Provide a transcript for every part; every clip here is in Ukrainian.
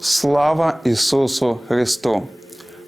Слава Ісусу Христу!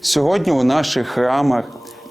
Сьогодні у наших храмах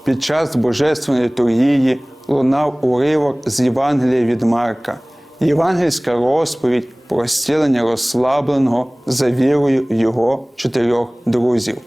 під час Божественної літургії лунав уривок з Євангелія від Марка, євангельська розповідь про зцілення розслабленого за вірою його чотирьох друзів.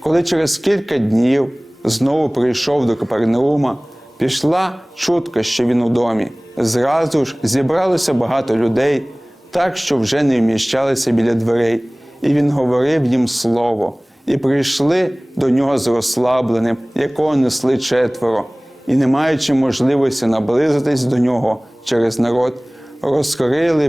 Коли через кілька днів знову прийшов до Капернаума, пішла чутка, що він у домі. Зразу ж зібралося багато людей, так що вже не вміщалися біля дверей, і він говорив їм слово, і прийшли до нього з розслабленим, якого несли четверо, і, не маючи можливості наблизитись до нього через народ, розкрили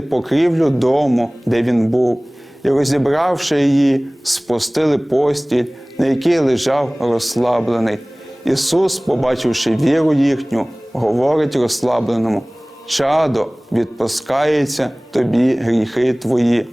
покрівлю дому, де він був, і, розібравши її, спустили постіль, на якій лежав розслаблений. Ісус, побачивши віру їхню, говорить розслабленому: Чадо, відпускаються тобі гріхи твої.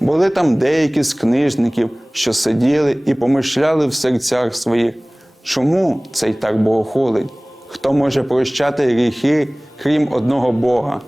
Були там деякі з книжників, що сиділи і помишляли в серцях своїх, чому цей так богохулить? Хто може прощати гріхи, крім одного Бога?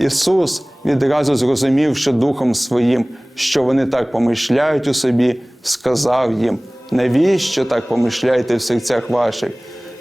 Ісус, відразу зрозумівши Духом Своїм, що вони так помишляють у собі, сказав їм: навіщо так помишляєте в серцях ваших?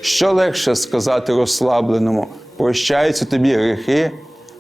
Що легше сказати розслабленому, прощаються тобі гріхи,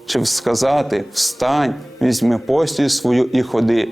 чи сказати Встань, візьми постіль свою і ходи.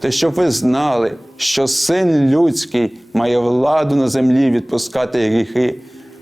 Та щоб ви знали, що син людський має владу на землі відпускати гріхи,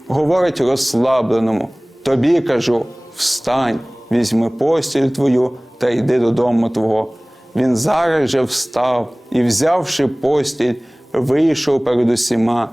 говорить розслабленому, тобі кажу, встань, візьми постіль твою та йди додому твого. Він зараз же встав і, взявши постіль, вийшов перед усіма,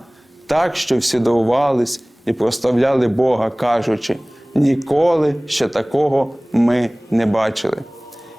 так що всі дивувались і проставляли Бога, кажучи, ніколи ще такого ми не бачили.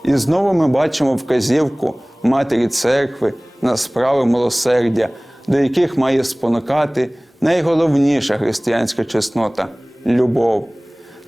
І знову ми бачимо вказівку Матері церкви на справи милосердя, до яких має спонукати найголовніша християнська чеснота любов.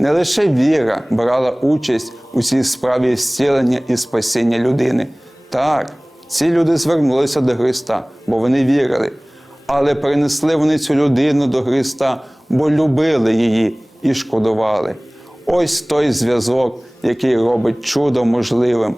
Не лише віра брала участь у цій справі зцілення і спасіння людини. Так, ці люди звернулися до Христа, бо вони вірили, але принесли вони цю людину до Христа, бо любили її і шкодували. Ось той зв'язок, який робить чудо можливим,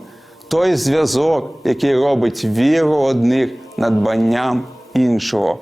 той зв'язок, який робить віру одних надбанням іншого.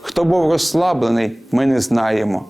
Хто був розслаблений, ми не знаємо.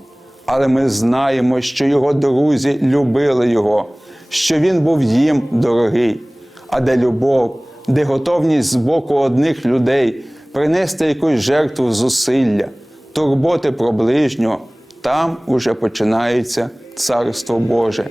Але ми знаємо, що його друзі любили його, що він був їм дорогий. А де любов, де готовність з боку одних людей принести якусь жертву зусилля, турботи про ближнього, там уже починається Царство Боже.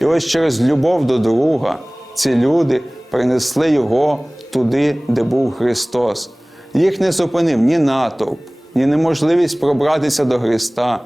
І ось через любов до друга ці люди принесли його туди, де був Христос. Їх не зупинив ні натовп, ні неможливість пробратися до Христа.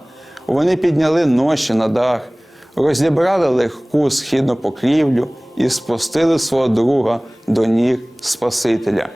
Вони підняли ноші на дах, розібрали легку східну покрівлю і спустили свого друга до ніг Спасителя.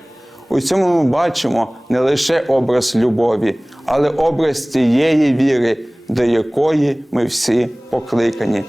У цьому ми бачимо не лише образ любові, але образ тієї віри, до якої ми всі покликані.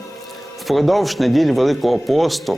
Впродовж неділь Великого посту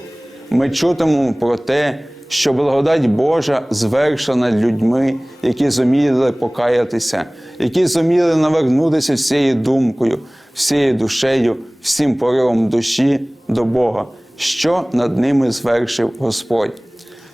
ми чутимемо про те, що благодать Божа звершена людьми, які зуміли покаятися, які зуміли навернутися всією думкою, всією душею, всім поривом душі до Бога, що над ними звершив Господь.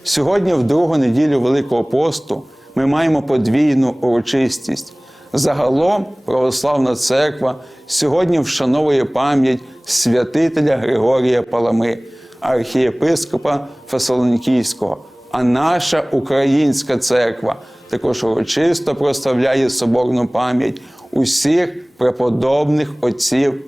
Сьогодні, в другу неділю Великого посту, ми маємо подвійну урочистість. Загалом православна церква сьогодні вшановує пам'ять святителя Григорія Палами, архієпископа Фесалонікійського. А наша українська церква також урочисто проставляє соборну пам'ять усіх преподобних отців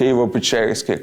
Києво-Печерських.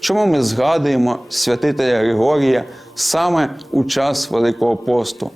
Чому ми згадуємо святителя Григорія саме у час Великого посту?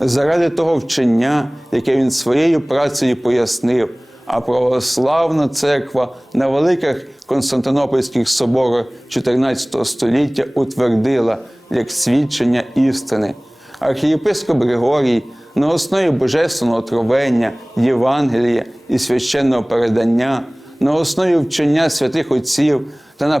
Заради того вчення, яке він своєю працею пояснив, а православна церква на великих Константинопольських соборах 14 століття утвердила як свідчення істини. Архієпископ Григорій на основі божественного тровення, Євангелія і священного передання, на основі вчення святих отців та на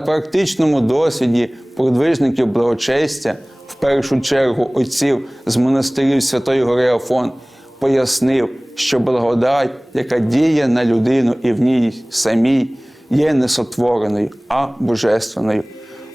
практичному досвіді подвижників благочестя, в першу чергу отців з монастирів Святої Гори Афон, пояснив, що благодать, яка діє на людину і в ній самій, є не сотвореною, а божественною.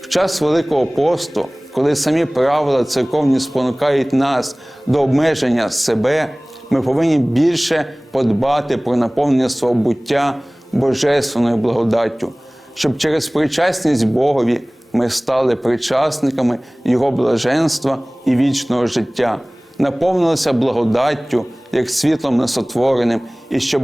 В час Великого посту, коли самі правила церковні спонукають нас до обмеження себе, ми повинні більше подбати про наповнення свого буття божественною благодаттю, щоб через причасність Богові ми стали причасниками Його блаженства і вічного життя, наповнилися благодаттю, як світлом несотвореним, і щоб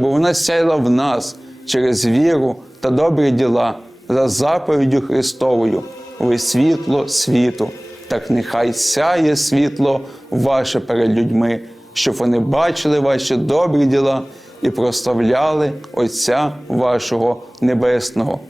вона сяяла в нас через віру та добрі діла за заповіддю Христовою, ви світло світу. Так нехай сяє світло ваше перед людьми, щоб вони бачили ваші добрі діла і прославляли Отця вашого Небесного.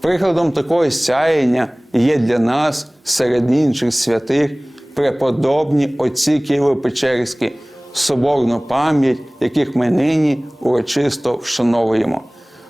Прикладом такого сяєння є для нас серед інших святих преподобні отці Києво-Печерські, соборну пам'ять, яких ми нині урочисто вшановуємо.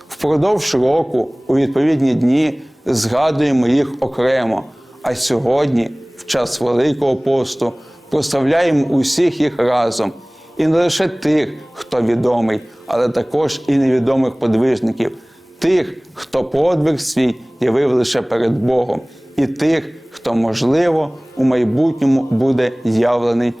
Впродовж року у відповідні дні згадуємо їх окремо, а сьогодні, в час Великого посту, прославляємо усіх їх разом, і не лише тих, хто відомий, але також і невідомих подвижників, тих, хто подвиг свій явив лише перед Богом, і тих, хто, можливо, у майбутньому буде явлений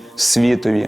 світові.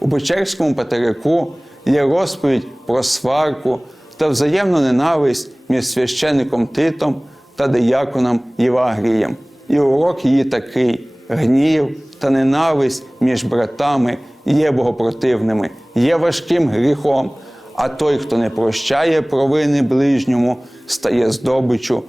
У Печерському патерику є розповідь про сварку та взаємну ненависть між священником Титом та дияконом Євагрієм. І урок її такий: гнів та ненависть між братами є богопротивними, є важким гріхом. А той, хто не прощає провини ближньому, стає здобиччю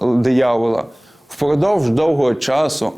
диявола. Впродовж довгого часу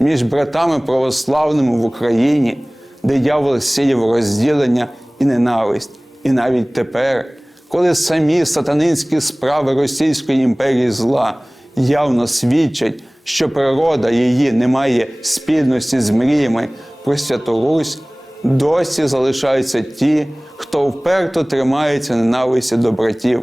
між братами православними в Україні диявол сіяв розділення і ненависть. І навіть тепер, коли самі сатанинські справи Російської імперії зла явно свідчать, що природа її не має спільності з мріями про Святу Русь, досі залишаються ті, хто вперто тримається ненависті до братів,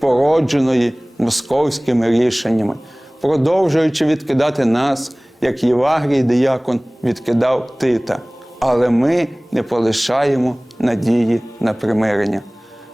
породженої московськими рішеннями, продовжуючи відкидати нас, як Євагрій диякон відкидав Тита. Але ми не полишаємо надії на примирення.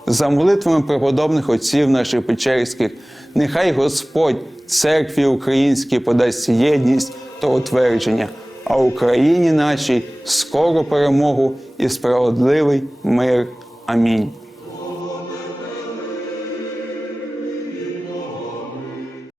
За молитвами преподобних отців наших печерських, нехай Господь церкві українській подасть єдність та утвердження, а Україні нашій скору перемогу і справедливий мир. Амінь.